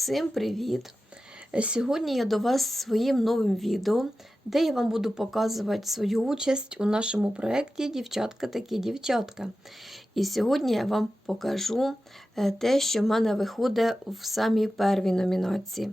Всім привіт! Сьогодні я до вас зі своїм новим відео, де я вам буду показувати свою участь у нашому проєкті Дівчатка такі дівчатка. І сьогодні я вам покажу е, те, що в мене виходить в самій первій номінації.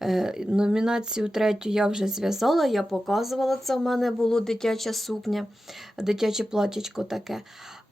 Е, Номінацію третю я вже зв'язала, я показувала це. в мене було дитяча сукня, дитяче платічко таке.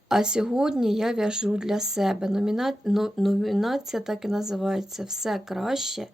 А сьогодні я в'яжу для себе. Номіна... Номінація так і називається Все краще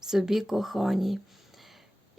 собі коханій.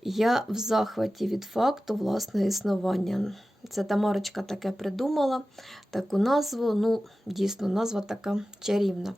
Я в захваті від факту власного існування. Це Тамарочка таке придумала, таку назву. Ну, дійсно, назва така чарівна.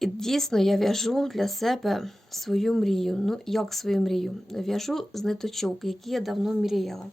І дійсно я в'яжу для себе свою мрію. Ну, як свою мрію? В'яжу з ниточок, які я давно мріяла.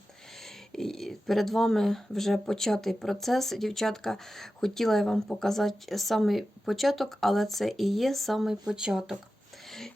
Перед вами вже початий процес. Дівчатка, хотіла я вам показати самий початок, але це і є самий початок.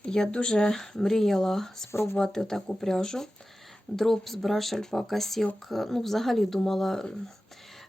Я дуже мріяла спробувати таку пряжу. Дроп з Brush Alpaca Silk. Ну, взагалі думала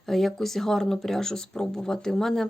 е, якусь гарну пряжу спробувати. У мене,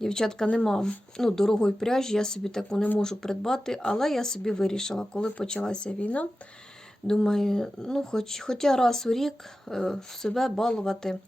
дівчатка, нема ну, дорогої пряжі, я собі таку не можу придбати, але я собі вирішила, коли почалася війна. Думаю, ну, хоч, хоча раз у рік е, себе балувати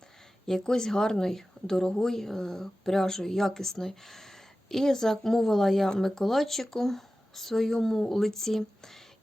якоюсь гарною, дорогою е, пряжею, якісною. І замовила я Миколайчику в своєму лиці.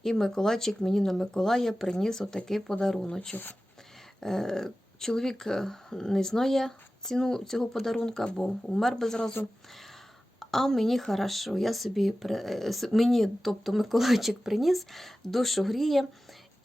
І Миколайчик мені на Миколая приніс отакий подаруночок. Е, Чоловік не знає ціну цього подарунка, бо умер би зразу. А мені хорошо, я собі мені, тобто Миколайчик приніс, душу гріє.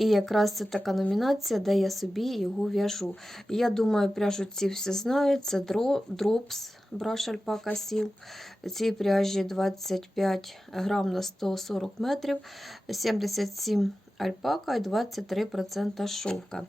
І якраз це така номінація, де я собі його в'яжу. Я думаю, пряжу ці всі знають. Це дро, дропс браш альпака сіл. Цій пряжі 25 грам на 140 метрів, 77 альпака і 23% шовка.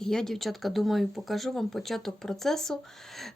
Я, дівчатка, думаю, покажу вам початок процесу.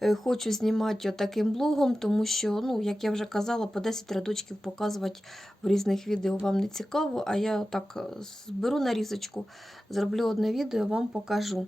Е, Хочу знімати таким блогом, тому що, ну, як я вже казала, по 10 рядочків показувати в різних відео вам не цікаво, а я так е, зберу нарізочку, зроблю одне відео, вам покажу.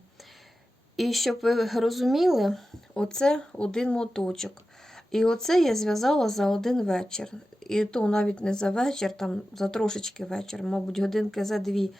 І щоб ви розуміли, оце один моточок. І оце я зв'язала за один вечір. І то навіть не за вечір, там за трошечки вечір, мабуть, годинки за дві.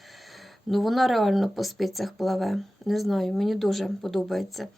Ну, вона реально по спицях пливе. Не знаю, мені дуже подобається.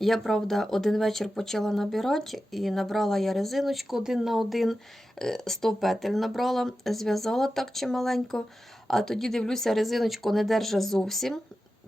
Я, правда, один вечір почала набирати і набрала я резиночку один на один, е, 100 петель набрала, зв'язала так чималенько, а тоді дивлюся, резиночку не держа зовсім.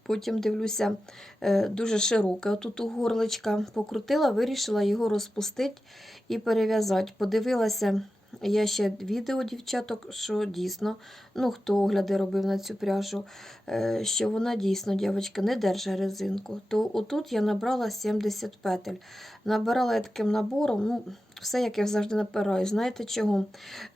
Потім дивлюся, е, дуже широке. Отут у горлечка покрутила, вирішила його розпустити і перев'язати. Подивилася я ще відео дівчаток, що дійсно, ну хто огляди робив на цю пряжу, е, що вона дійсно, дівчатка, не держить резинку. То отут я набрала 70 петель. Набирала я таким набором, ну, все, як я завжди напираю. Знаєте чого?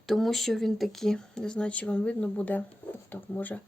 Тому що він такий, не знаю, чи вам видно буде. Так, може.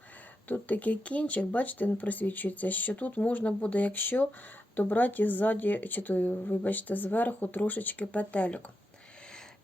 Тут такий кінчик, бачите, він просвічується, що тут можна буде, якщо добрати ззаді, чи то, вибачте, зверху трошечки петельок.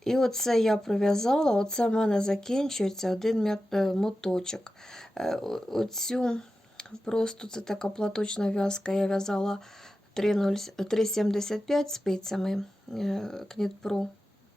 І оце я пров'язала, оце в мене закінчується один е, моточок. Е, Оцю просто це така платочна в'язка. Я в'язала 3,75 спицями е, Knit Pro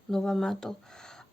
Nova Metal.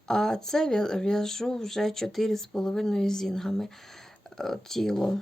А це в'яжу вже 4,5 зінгами тіло.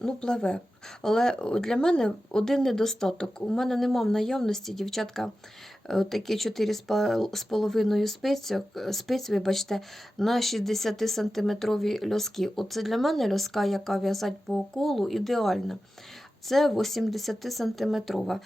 Ну, пливе. Але для мене один недостаток. У мене нема в наявності, дівчатка, е, такі 4,5 спицьок, спиць, вибачте, на 60 сантиметрові льоски. Оце для мене льоска, яка в'язать по колу, ідеальна. Це 80 сантиметрова.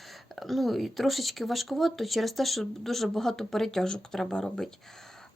Ну, і трошечки важкувато через те, що дуже багато перетяжок треба робити.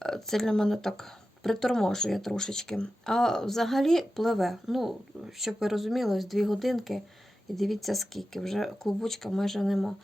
Е, Це для мене так приторможує трошечки. А взагалі пливе. Ну, щоб ви розуміли, ось дві годинки, і дивіться, скільки, вже клубочка майже нема.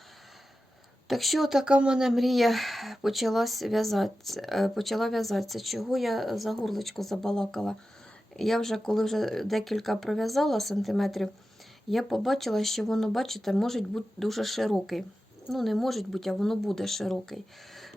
Так що така в мене мрія е, почала в'язатися. Чого я за горлечко забалакала? Я вже, коли вже декілька пров'язала сантиметрів, я побачила, що воно, бачите, може бути дуже широкий. Ну, не може бути, а воно буде широкий.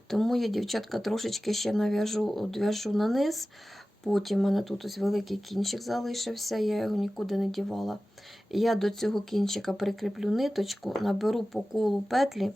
Тому я, дівчатка, трошечки ще нав'яжу, одв'яжу на низ, Потім в мене тут ось великий кінчик залишився, я його нікуди не дівала. Я до цього кінчика прикріплю ниточку, наберу по колу петлі,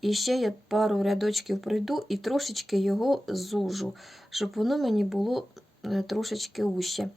і ще я пару рядочків пройду і трошечки його зужу, щоб воно мені було е, трошечки уще.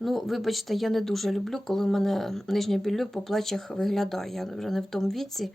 Ну, вибачте, я не дуже люблю, коли в мене нижнє білье по плечах виглядає. Я вже не в тому віці,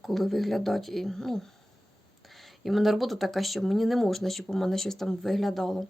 коли виглядають. І, ну, і в мене робота така, що мені не можна, щоб у мене щось там виглядало.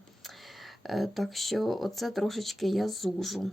Е, Так що оце трошечки я зужу.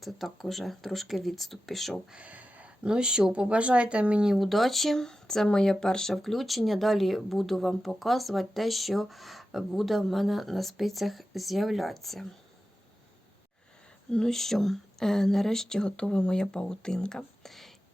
Це так уже трошки відступ пішов. Ну що, побажайте мені удачі. Це моє перше включення. Далі буду вам показувати те, що буде в мене на спицях з'являтися. Ну що, е, нарешті готова моя паутинка.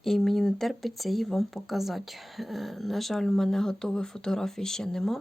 І мені не терпиться її вам показати. Е, На жаль, у мене готової фотографії ще нема.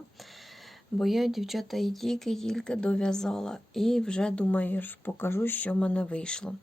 Бо я, дівчата, її тільки-тільки дов'язала. І вже думаю, покажу, що в мене вийшло.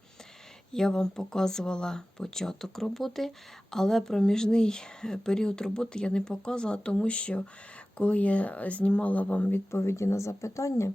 Я вам показувала початок роботи, але проміжний е, період роботи я не показувала, тому що коли я знімала вам відповіді на запитання,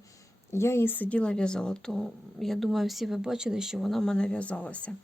я її сиділа в'язала. То я думаю, всі ви бачили, що вона в мене в'язалася.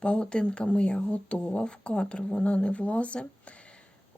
Паутинка моя готова, в кадр вона не влазить.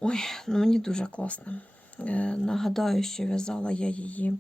Ой, ну мені дуже класно. Е, Нагадаю, що в'язала я її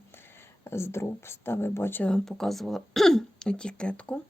з дробста. Ви бачили, я вам показувала етикетку.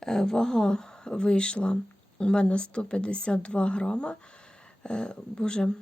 Е, Вага вийшла у мене 152 грама. Е, Боже,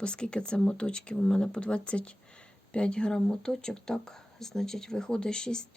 оскільки це моточків, у мене по 25 грам моточок, так, значить, виходить 6,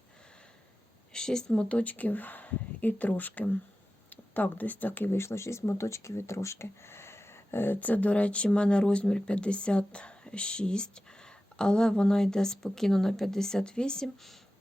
6 моточків і трошки. Так, десь так і вийшло. 6 моточків і трошки. Е, Це, до речі, в мене розмір 56, але вона йде спокійно на 58,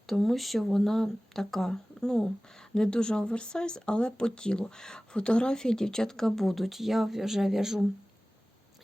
тому що вона така, ну, не дуже оверсайз, але по тілу. Фотографії, дівчатка, будуть. Я вже в'яжу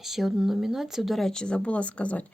ще одну номінацію. До речі, забула сказати,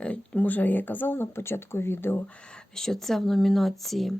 е, може, я казала на початку відео, що це в номінації,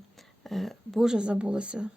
е, Боже, забулося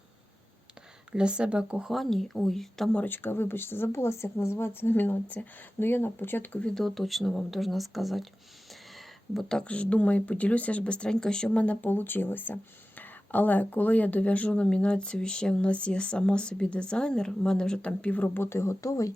для себе кохані. Ой, Тамарочка, вибачте, забулася, як називається номінація. Ну, я на початку відео точно вам должна сказати. Бо так ж думаю, поділюся ж бистренько, що в мене вийшло. Але коли я дов'яжу номінацію, ще в нас є сама собі дизайнер, в мене вже там півроботи готовий.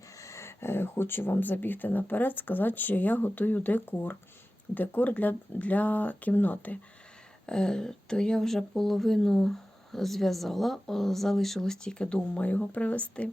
Е, Хочу вам забігти наперед, сказати, що я готую декор. Декор для, для кімнати. Е, То я вже половину зв'язала, залишилось тільки дома його привезти.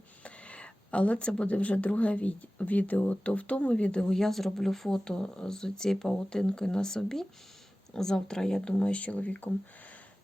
Але це буде вже друге відео. То в тому відео я зроблю фото з цією паутинкою на собі. Завтра, я думаю, з чоловіком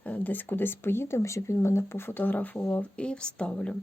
е, десь кудись поїдемо, щоб він мене пофотографував і вставлю.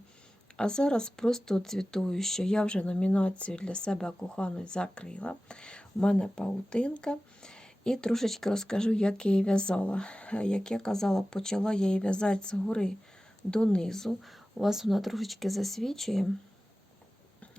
А зараз просто цвітую, що я вже номінацію для себе коханої закрила. У мене паутинка. І трошечки розкажу, як я її в'язала. Е, Як я казала, почала я її в'язати згори донизу. У вас вона трошечки засвічує,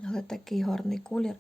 але такий гарний колір.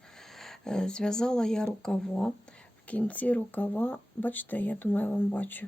Е, Зв'язала я рукава. В кінці рукава, бачите, я думаю, вам бачу.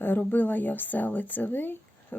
Е, Робила я все лицевий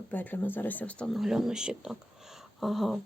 петлями. Зараз я встану гляну ще так. Ага.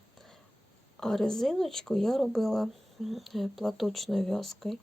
А резиночку я робила платочною в'язкою.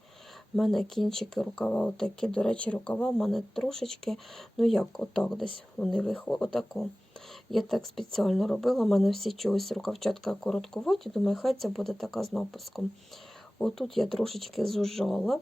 У мене кінчики рукава отакі. До речі, рукава в мене трошечки, ну як, отак десь вони виходять. Отако. Я так спеціально робила. У мене всі чогось рукавчатка коротковаті. Думаю, хай це буде така з напуском. Отут я трошечки зужала.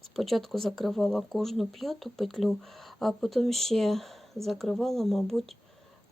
Спочатку закривала кожну п'яту петлю, а потім ще закривала, мабуть,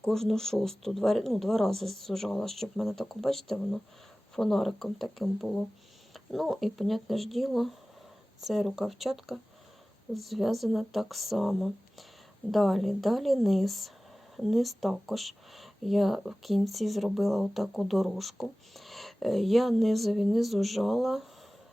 кожну шосту. Два, ну, два рази зужала, щоб в мене так, бачите, воно фонариком таким було. Ну, і, понятне ж діло, це рукавчатка зв'язана так само. Далі, далі низ. Низ також я в кінці зробила отаку дорожку. Е, Я низові не зужала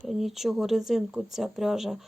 нічого, резинку ця пряжа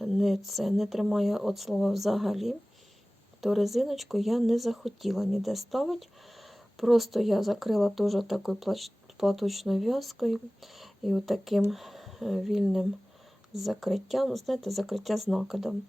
е, не, це, не тримає от слова взагалі. То резиночку я не захотіла ніде ставити. Просто я закрила теж такою платочною в'язкою і отаким е, вільним закриттям. Ну, Знаєте, закриття з накидом.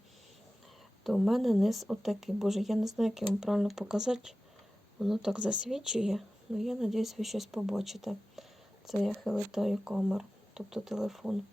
То в мене низ отакий. Боже, я не знаю, як я вам правильно показати. Воно так засвічує. Ну, я сподіваюся, ви щось побачите. Це я хилитаю камеру, тобто телефон.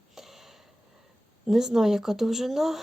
Не знаю, яка довжина.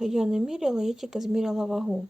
Я не міряла, я тільки зміряла вагу.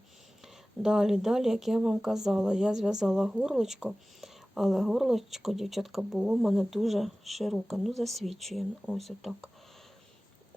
Далі, далі, як я вам казала, я зв'язала горлочко, але горлочко, дівчатка, було в мене дуже широке. Ну, засвічує. Ось отак.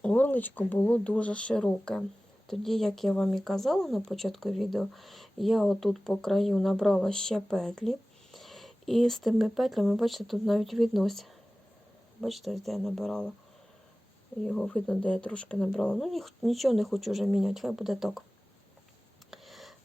Горлочко було дуже широке. Тоді, як я вам і казала на початку відео, я отут по краю набрала ще петлі. І з тими петлями, бачите, тут навіть видно ось. Бачите, де я набирала. Його видно, де я трошки набрала. Ну, нічого не хочу вже міняти, хай буде так.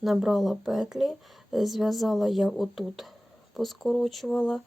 Набрала петлі, зв'язала я отут, поскорочувала,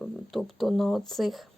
ем, тобто на оцих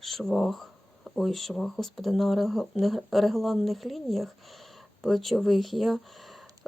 швах, ой, швах, господи, на регланних лініях плечових я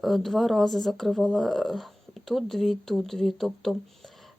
е, два рази закривала е, тут дві, тут дві, тобто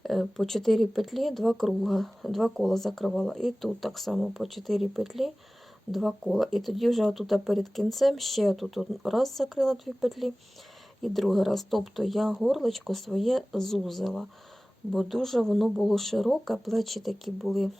е, по 4 петлі, два круга, два кола закривала. І тут так само по 4 петлі, два кола. І тоді вже тут перед кінцем ще тут раз закрила дві петлі і другий раз. Тобто я горлочко своє зузила, бо дуже воно було широке, плечі такі були,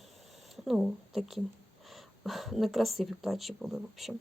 ну, такі некрасиві плечі були, в общем.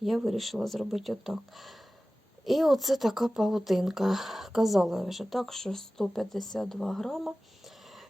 Я вирішила зробити отак. І оце така паутинка. Казала я вже так, що 152 грама.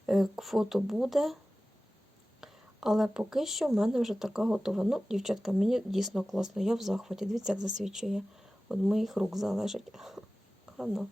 Е, Фото буде. Але поки що в мене вже така готова. Ну, дівчатка, мені дійсно класно. Я в захваті. Дивіться, як засвічує. Від моїх рук залежить. Гарно.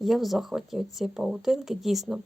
Я в захваті від цієї паутинки. Дійсно,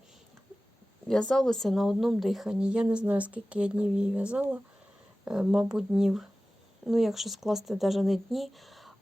в'язалося на одному диханні. Я не знаю, скільки я днів її в'язала. Е, Мабуть, днів. Ну, якщо скласти навіть не дні,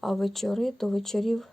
а вечори, то вечорів,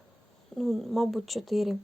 ну, мабуть, чотири.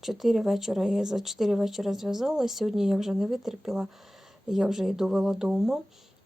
Чотири вечора. Я за чотири вечора зв'язала. Сьогодні я вже не витерпіла, я вже її довела до ума.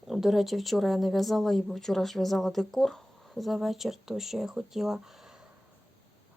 До речі, вчора я не в'язала бо вчора ж в'язала декор за вечір, то що я хотіла.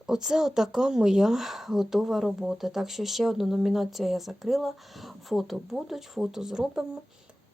Оце отака моя готова робота. Так що ще одну номінацію я закрила. Фото будуть, фото зробимо,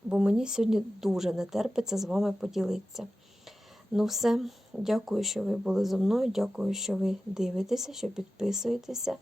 бо мені сьогодні дуже не терпиться з вами поділитися. Ну, все, дякую, що ви були зі мною. Дякую, що ви дивитеся, що підписуєтеся.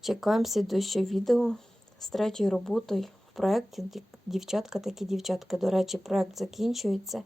Чекаємо слідуюче відео з третьою роботою в проєкті Дівчатка такі дівчатка. До речі, проєкт закінчується.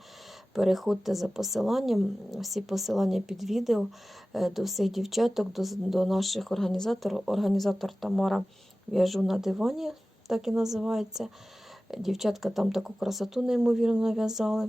Переходьте за посиланням. Всі посилання під відео е, до всіх дівчаток, до, до наших організаторів. Організатор Тамара В'яжу на дивані, так і називається. Дівчатка там таку красоту неймовірно нав'язали.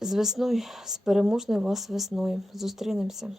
З весною, з переможною вас весною. Зустрінемося.